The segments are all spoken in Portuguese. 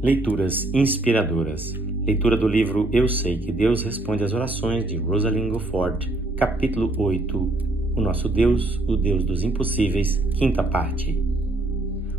Leituras inspiradoras. Leitura do livro Eu Sei que Deus Responde às Orações de Rosalind Gofford, capítulo 8. O nosso Deus, o Deus dos impossíveis, quinta parte.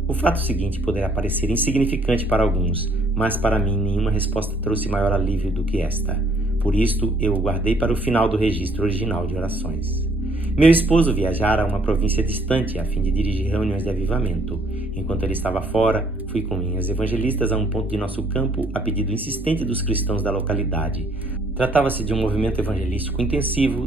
O fato seguinte poderá parecer insignificante para alguns, mas para mim nenhuma resposta trouxe maior alívio do que esta. Por isto, eu o guardei para o final do registro original de orações. Meu esposo viajara a uma província distante a fim de dirigir reuniões de avivamento. Enquanto ele estava fora, fui com minhas evangelistas a um ponto de nosso campo a pedido insistente dos cristãos da localidade. Tratava-se de um movimento evangelístico intensivo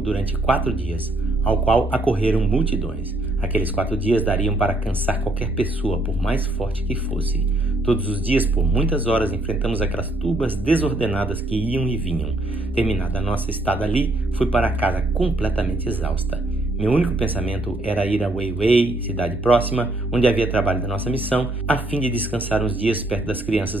durante quatro dias, ao qual acorreram multidões. Aqueles quatro dias dariam para cansar qualquer pessoa, por mais forte que fosse. Todos os dias, por muitas horas, enfrentamos aquelas tubas desordenadas que iam e vinham. Terminada a nossa estada ali, fui para casa completamente exausta. Meu único pensamento era ir a Weiwei, cidade próxima, onde havia trabalho da nossa missão, a fim de descansar uns dias perto das crianças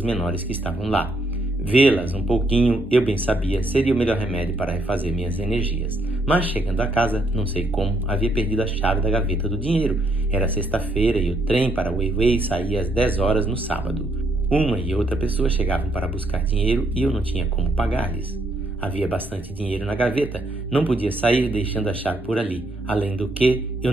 menores que estavam lá. Vê-las um pouquinho, eu bem sabia, seria o melhor remédio para refazer minhas energias. Mas chegando a casa, não sei como, havia perdido a chave da gaveta do dinheiro. Era sexta-feira e o trem para Weiwei saía às 10 horas no sábado. Uma e outra pessoa chegavam para buscar dinheiro e eu não tinha como pagar-lhes. Havia bastante dinheiro na gaveta, não podia sair deixando a chave por ali. Além do que, eu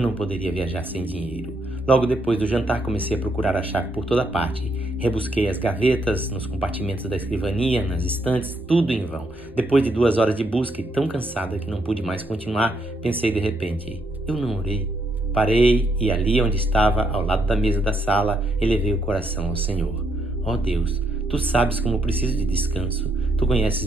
não poderia viajar sem dinheiro. Logo depois do jantar, comecei a procurar a chave por toda parte. Rebusquei as gavetas, nos compartimentos da escrivania, nas estantes, tudo em vão. Depois de duas horas de busca e tão cansada que não pude mais continuar, pensei de repente: eu não orei. Parei e ali onde estava, ao lado da mesa da sala, elevei o coração ao Senhor. Ó oh Deus, tu sabes como preciso de descanso. Tu conheces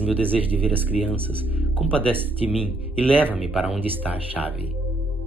meu desejo de ver as crianças. Compadece de mim e leva-me para onde está a chave.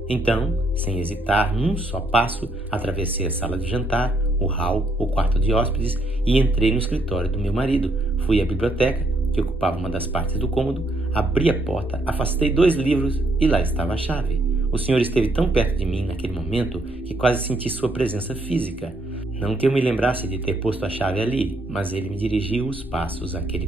Então, sem hesitar, num só passo, atravessei a sala de jantar, o hall, o quarto de hóspedes e entrei no escritório do meu marido. Fui à biblioteca, que ocupava uma das partes do cômodo, abri a porta, afastei dois livros e lá estava a chave. O senhor esteve tão perto de mim naquele momento que quase senti sua presença física. Não que eu me lembrasse de ter posto a chave ali, mas ele me dirigiu os passos àquele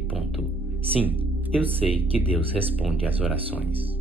ponto. Sim, eu sei que Deus responde às orações.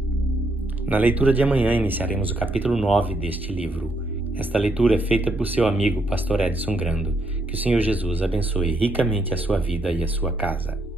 Na leitura de amanhã iniciaremos o capítulo 9 deste livro. Esta leitura é feita por seu amigo Pastor Edson Grando. Que o Senhor Jesus abençoe ricamente a sua vida e a sua casa.